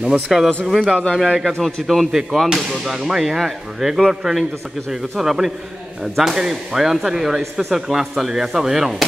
नमस्कार दर्शकवृन्द आज हामी आएका छौँ चितवन ते कन्दो जोजागमा यहाँ रेगुलर ट्रेनिङ त सकिसकेको छ, र पनि जानकारी भएअनुसार एउटा स्पेसल क्लास चलिरहेको छ। अब हेरौँ,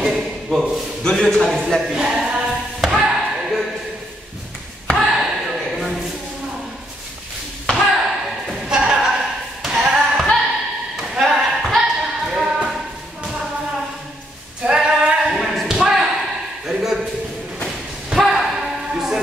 के Very good. flap bir.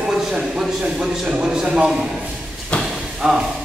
Position, position, position, position. Ah.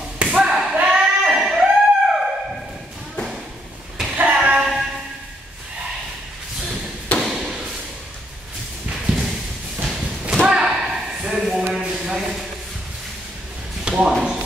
response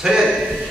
제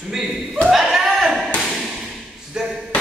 준비. 빠잔 시작.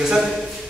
Percebe?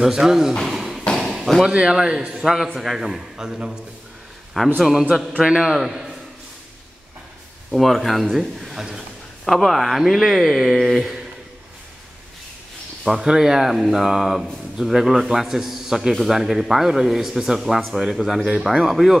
चाहिँ यहाँलाई स्वागत छ कार्यक्रममा। हजुर नमस्ते। हामीसँग हुनुहुन्छ ट्रेनर उमर खानजी। हजुर। अब हामीले भर्खरै यहाँ जुन रेगुलर क्लासेस सकिएको जानकारी पायौँ र यो स्पेसल क्लास भइरहेको जानकारी पायौँ अब यो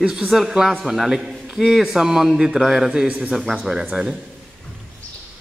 स्पेसल क्लास भन्नाले के सम्बन्धित रहेर चाहिँ स्पेसल क्लास भइरहेछ अहिले?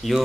यो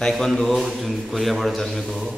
ताइक्वान्डो हो जुन कोरियाबाट जन्मेको हो।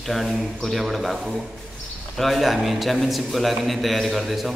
स्टार्टिङ कोरियाबाट भएको र अहिले हामी च्याम्पियनसिपको लागि नै तयारी गर्दैछौँ।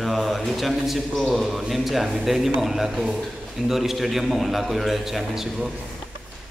र यो च्याम्पियनसिपको नेम चाहिँ हामी दिल्लीमा हुन लागेको इन्दोर स्टेडियममा हुन लागेको एउटा च्याम्पियनसिप हो।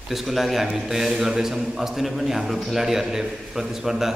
त्यसको लागि हामी तयारी गर्दैछौँ। अस्ति नै पनि हाम्रो खेलाडीहरूले प्रतिस्पर्धा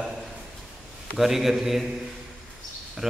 गरेका थिए। र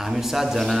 हामी सातजना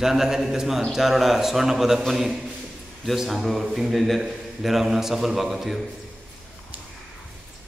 जाँदाखेरि त्यसमा चारवटा स्वर्ण पदक पनि जस हाम्रो टिमले लिएर आउन सफल भएको थियो।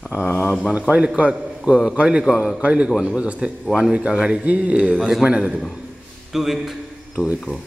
भने कहिले क क- कहिलेको भन्नुभयो जस्तै वान विक अगाडि कि एक। महिना जतिको? टु विक टु विक हो।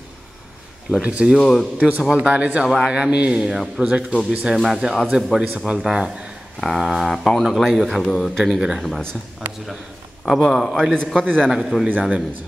ल ठिक छ। यो त्यो सफलताले चाहिँ अब आगामी प्रोजेक्टको विषयमा चाहिँ अझै बढी सफलता पाउनको लागि यो खालको ट्रेनिङ गरिराख्नु भएको छ। हजुर। अब अहिले चाहिँ कतिजनाको टोली जाँदै हुनुहुन्छ?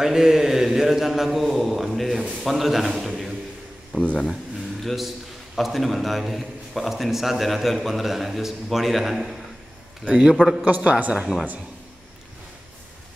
अहिले लिएर जान लागेको हामीले पन्ध्रजनाको टोली हो। पन्ध्रजना। जस अस्ति नै भन्दा अहिले अस्ति नै सातजना थियो अहिले पन्ध्रजना जस बढिरहन्। यो पटक कस्तो आशा राख्नु भएको छ?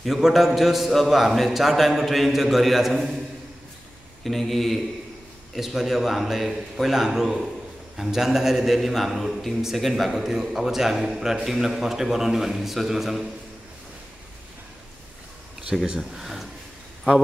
यो पटक जस अब हामीले चार टाइमको ट्रेनिङ चाहिँ गरिरहेछौँ। किनकि यसपालि अब हामीलाई पहिला हाम्रो हामी जाँदाखेरि दिल्लीमा हाम्रो टिम सेकेन्ड भएको थियो। अब चाहिँ हामी पुरा टिमलाई फर्स्टै बनाउने भन्ने सोचमा छौँ। ठिकै छ। अब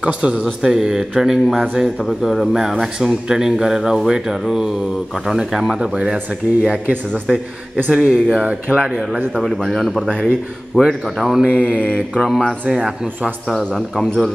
कस्तो छ जस्तै ट्रेनिङमा चाहिँ तपाईँको म्या म्याक्सिमम् ट्रेनिङ गरेर वेटहरू घटाउने काम मात्र भइरहेछ कि? या के छ जस्तै यसरी खेलाडीहरूलाई चाहिँ तपाईँले भनिरहनु पर्दाखेरि वेट घटाउने क्रममा चाहिँ आफ्नो स्वास्थ्य झन् कमजोर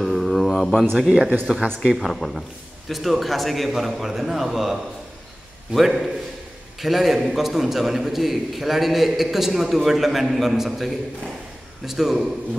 बन्छ कि? या त्यस्तो खास केही फरक पर्दैन? त्यस्तो खासै केही फरक पर्दैन। अब वेट खेलाडीहरूको कस्तो हुन्छ भनेपछि खेलाडीले एकैछिनमा त्यो वेटलाई मेन्टेन गर्न सक्छ कि? जस्तो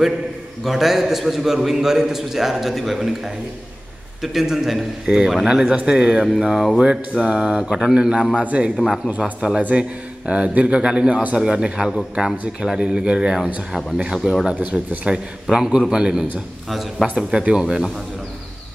वेट घटायो त्यसपछि गएर विङ गऱ्यो त्यसपछि आएर जति भए पनि कि। त्यो टेन्सन छैन। ए भन्नाले जस्तै वेट घटाउने नाममा चाहिँ एकदम आफ्नो स्वास्थ्यलाई चाहिँ दीर्घकालीन असर गर्ने खालको काम चाहिँ खेलाडीले गरिरहेको हुन्छ खा भन्ने खालको एउटा त्यसपछि त्यसलाई भ्रमको रूपमा लिनुहुन्छ। हजुर। वास्तविकता त्यो हुँदैन। हजुर।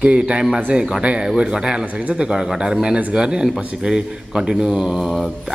केही टाइममा चाहिँ घटाइ वेट घटाइहाल्न सकिन्छ त्यो घटाएर म्यानेज गर्ने अनि पछि फेरि कन्टिन्यू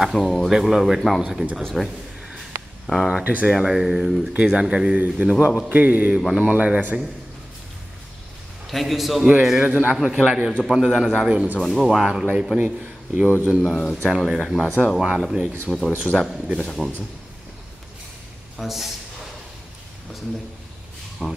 आफ्नो रेगुलर वेटमा आउन सकिन्छ त्यसो भए। ठिक छ यहाँलाई केही जानकारी दिनुभयो। अब केही भन्न मन लागिरहेछ कि? थ्याङ्क यू सो यो हेरेर जुन आफ्नो खेलाडीहरू जो पन्ध्रजना जाँदै हुनुहुन्छ भन्नुभयो उहाँहरूलाई पनि यो जुन च्यानल हेरिराख्नु भएको छ उहाँहरूलाई पनि एक किसिमको तपाईँले सुझाव दिन सक्नुहुन्छ। हस्।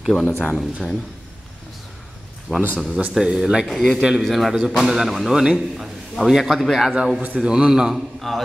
के भन्न चाहनुहुन्छ होइन? भन्नुहोस् न त जस्तै लाइक यो टेलिभिजनबाट जो पन्ध्रजना भन्नुभयो नि अब यहाँ कतिपय आज उपस्थित हुनुहुन्न।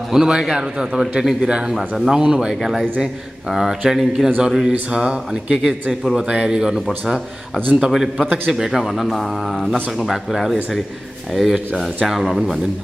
हुनुभएकाहरू त तपाईँले ट्रेनिङ दिइराख्नु भएको छ। नहुनुभएकालाई चाहिँ ट्रेनिङ किन जरुरी छ अनि के के चाहिँ पूर्व तयारी गर्नुपर्छ? जुन तपाईँले प्रत्यक्ष भेटमा भन्न न नसक्नु भएको कुराहरू यसरी यो च्यानलमा पनि भनिदिनु न।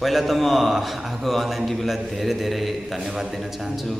पहिला त म आएको अनलाइन टिभीलाई धेरै धेरै धन्यवाद दिन चाहन्छु।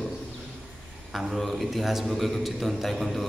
हाम्रो इतिहास बोकेको चितवन ताइक्वान्डो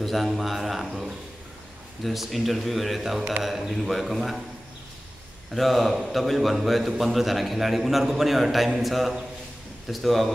डोजाङमा आएर हाम्रो जस इन्टरभ्यूहरू यताउता लिनुभएकोमा। र तपाईँले भन्नुभयो त्यो पन्ध्रजना खेलाडी उनीहरूको पनि एउटा टाइमिङ छ। त्यस्तो अब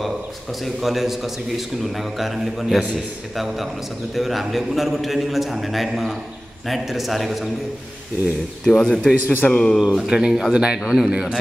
कसैको कलेज कसैको स्कुल हुनाको कारणले पनि. यताउता हुनसक्छ त्यही भएर हामीले उनीहरूको ट्रेनिङलाई चाहिँ हामीले नाइटमा नाइटतिर सारेको छौँ कि? ए त्यो अझ त्यो स्पेसल ट्रेनिङ अझ नाइटमा पनि हुने गर्छ।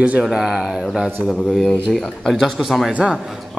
यो चाहिँ एउटा एउटा चाहिँ तपाईँको यो चाहिँ अहिले जसको समय छ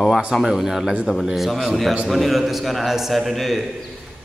उहाँ समय हुनेहरूलाई चाहिँ तपाईँले समय हुनेहरू पनि र त्यस कारण आज स्याटरडे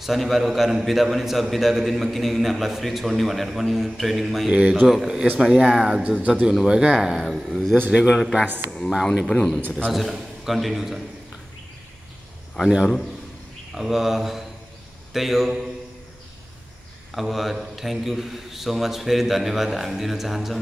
शनिबारको कारण बिदा पनि छ। बिदाको दिनमा किन यिनीहरूलाई फ्री छोड्ने भनेर पनि ट्रेनिङमै ए जो। यसमा यहाँ जति हुनुभएका जस रेगुलर क्लासमा आउने पनि हुनुहुन्छ हजुर कन्टिन्यू छ। अनि अरू? अब त्यही हो। अब थ्याङ्क यू सो मच फेरि धन्यवाद हामी दिन चाहन्छौँ।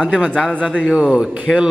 अन्त्यमा जाँदा जाँदै यो खेल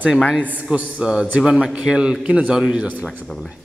चाहिँ मानिसको जीवनमा खेल किन जरुरी जस्तो लाग्छ तपाईँलाई?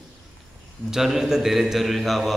जरुरी त धेरै जरुरी छ अब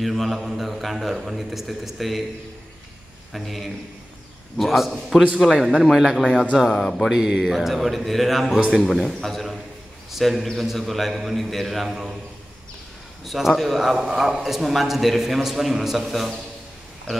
निर्मला पन्तको काण्डहरू पनि त्यस्तै त्यस्तै अनि पुरुषको लागि भन्दा नि महिलाको लागि अझ बढी अझ बढी धेरै राम्रो हो हजुर। सेल्फ डिफेन्सको लागि पनि धेरै राम्रो। स्वास्थ्य अब अब यसमा मान्छे धेरै फेमस पनि हुनसक्छ र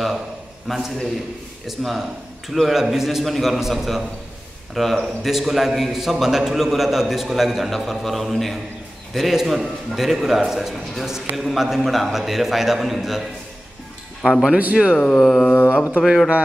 मान्छेले यसमा ठुलो एउटा बिजनेस पनि गर्न सक्छ र देशको लागि सबभन्दा ठुलो कुरा त देशको लागि झन्डा फरफराउनु नै हो। धेरै यसमा धेरै कुराहरू छ यसमा। जस खेलको माध्यमबाट हामीलाई धेरै फाइदा पनि हुन्छ। भनेपछि यो अब तपाईँ एउटा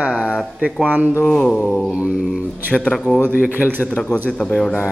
उम्, क्षेत्रको यो खेल क्षेत्रको चाहिँ तपाईँ एउटा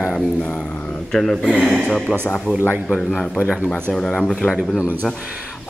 ट्रेनर पनि हुनुहुन्छ प्लस आफू लागि परिरहनु परिराख्नु भएको छ एउटा राम्रो खेलाडी पनि हुनुहुन्छ।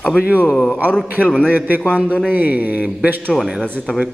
अब यो अरू खेलभन्दा यो तेक्वान्दो नै बेस्ट हो भनेर चाहिँ तपाईँ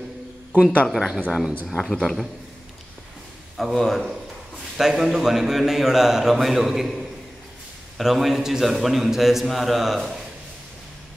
कुन तर्क राख्न चाहनुहुन्छ आफ्नो तर्क? अब ताइक्वान्डो भनेको नै एउटा रमाइलो हो कि? रमाइलो चिजहरू पनि हुन्छ यसमा र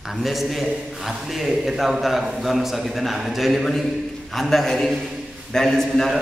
हामीले यसले हातले यताउता गर्न सकिँदैन। हामीले जहिले पनि हान्दाखेरि ब्यालेन्स मिलाएर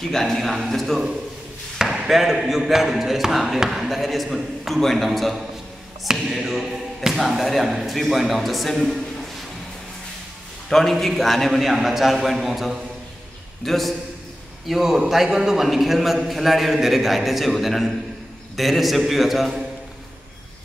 किक हान्ने हामी जस्तो प्याड यो प्याड हुन्छ यसमा हामीले हान्दाखेरि यसमा टु पोइन्ट आउँछ। सेम हेड हो। यसमा हान्दाखेरि हामीले थ्री पोइन्ट आउँछ। सेम टर्निङ किक हान्यो भने हामीलाई चार पोइन्ट पाउँछ। जस यो ताइक्वान्डो भन्ने खेलमा खेलाडीहरू धेरै घाइते चाहिँ हुँदैनन्। धेरै सेफ्टी छ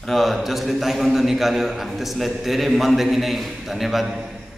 र जसले ताइक्वान्डो निकाल्यो हामी त्यसलाई धेरै मनदेखि नै धन्यवाद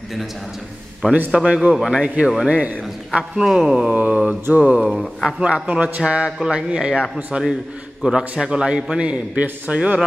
दिन चाहन्छौँ। भनेपछि तपाईँको भनाइ के हो भने आफ्नो जो आफ्नो आत्मरक्षाको लागि या आफ्नो शरीरको रक्षाको लागि पनि बेस्ट छ यो र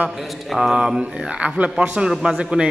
आफूलाई पर्सनल रूपमा चाहिँ कुनै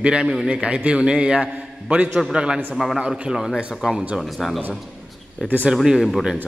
बिरामी हुने घाइते हुने या बढी चोटपटक लाने सम्भावना अरू खेलमा भन्दा यसो कम हुन्छ भन्ने चाहनुहुन्छ? ए, त्यसरी पनि यो इम्पोर्टेन्ट छ।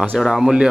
हस् एउटा अमूल्य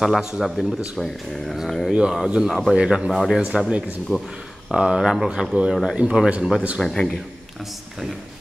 सल्लाह सुझाव दिनुभयो त्यसको लागि यो जुन अब हेरिराख्नु अडियन्सलाई पनि एक किसिमको राम्रो खालको एउटा इन्फर्मेसन भयो त्यसको लागि थ्याङ्क यू हस् धन्यवाद।